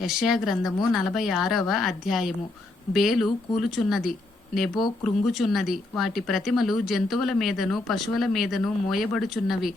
యెషయా గ్రంథము నలభై ఆరవ అధ్యాయము. బేలు కూలుచున్నది నెబో కృంగుచున్నది వాటి ప్రతిమలు జంతువుల మీదను పశువుల మీదను మోయబడుచున్నవి.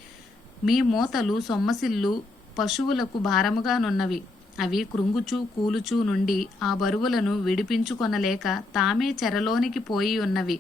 మీ మోతలు సొమ్మసిల్లు పశువులకు భారముగానున్నవి అవి కృంగుచు కూలుచు నుండి ఆ బరువులను విడిపించుకొనలేక తామే చెరలోనికి పోయి ఉన్నవి.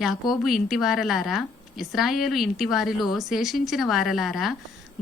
యాకోబు ఇంటివారలారా? ఇస్రాయేలు ఇంటివారిలో శేషించిన వారలారా?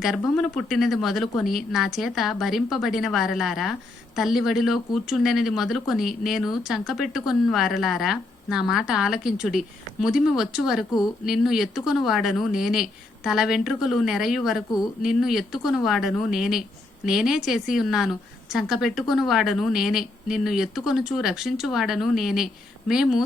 గర్భమును పుట్టినది మొదలుకొని నా చేత భరింపబడిన వారలారా తల్లివడిలో కూర్చుండెనది మొదలుకొని నేను చంకపెట్టుకుని వారలారా నా మాట ఆలకించుడి. ముదిమి వచ్చు వరకు నిన్ను ఎత్తుకొని వాడను నేనే. తల వెంట్రుకలు నెరయు వరకు నిన్ను ఎత్తుకొని వాడను నేనే. నేనే చేసి ఉన్నాను. చంకపెట్టుకొని వాడను నేనే. నిన్ను ఎత్తుకొనుచు రక్షించువాడను నేనే. మేము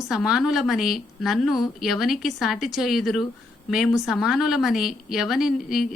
సమానులమని నన్ను ఎవనికి సాటి చేయుదురు? మేము సమానులమని ఎవని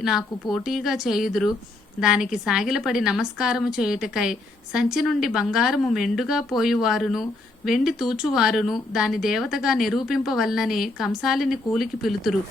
నాకు పోటీగా చేయుదురు? దానికి సాగిలపడి నమస్కారము చేయుటకై సంచి నుండి బంగారము మెండుగా పోయువారును వెండి తూచువారును దాని దేవతగా నిరూపింపవలనని కంసాలిని కూలికి పిలుతురు.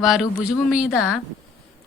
వారు భుజము మీద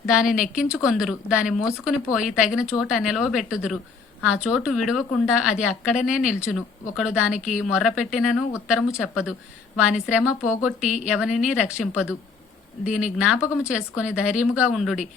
దాని నెక్కించుకొందురు దాని మోసుకుని పోయి తగిన చోట నిలవబెట్టుదురు. ఆ చోటు విడవకుండా అది అక్కడనే నిల్చును. ఒకడు దానికి మొర్రపెట్టినను ఉత్తరము చెప్పదు. వాని శ్రమ పోగొట్టి ఎవనిని రక్షింపదు. దీని జ్ఞాపకం చేసుకొని ధైర్యముగా ఉండుడి.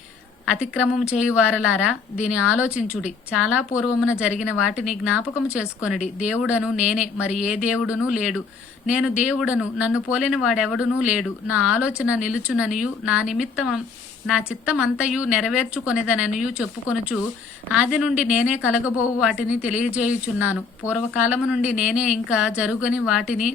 అతిక్రమం చేయువారలారా దీని ఆలోచించుడి. చాలా పూర్వమున జరిగిన వాటిని జ్ఞాపకం చేసుకొనిడి. దేవుడను నేనే మరి ఏ దేవుడునూ లేడు. నేను దేవుడను నన్ను పోలిన వాడెవడునూ లేడు. నా ఆలోచన నిలుచుననియు నా నిమిత్తం నా చిత్తమంతయు నెరవేర్చుకొనేదననియు చెప్పుకొనుచు ఆది నుండి నేనే కలగబోవు వాటిని తెలియజేయుచున్నాను. పూర్వకాలము నుండి నేనే ఇంకా జరుగని వాటిని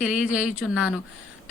తెలియజేయుచున్నాను.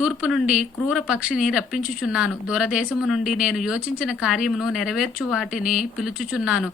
తూర్పు నుండి క్రూర పక్షిని రప్పించుచున్నాను. దూరదేశము నుండి నేను యోచించిన కార్యమును నెరవేర్చు వాటిని పిలుచుచున్నాను.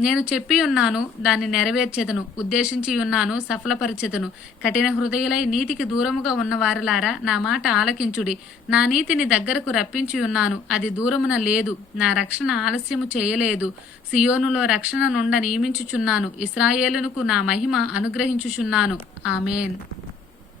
నేను చెప్పి ఉన్నాను దాన్ని నెరవేర్చెదను. ఉద్దేశించి ఉన్నాను సఫలపరిచెదను. కఠిన హృదయులై నీతికి దూరముగా ఉన్నవారులారా నా మాట ఆలకించుడి. నా నీతిని దగ్గరకు రప్పించి ఉన్నాను అది దూరమున లేదు. నా రక్షణ ఆలస్యము చేయలేదు. సియోనులో రక్షణ నుండ నియమించుచున్నాను. ఇస్రాయేలునకు నా మహిమ అనుగ్రహించుచున్నాను. ఆమెన్.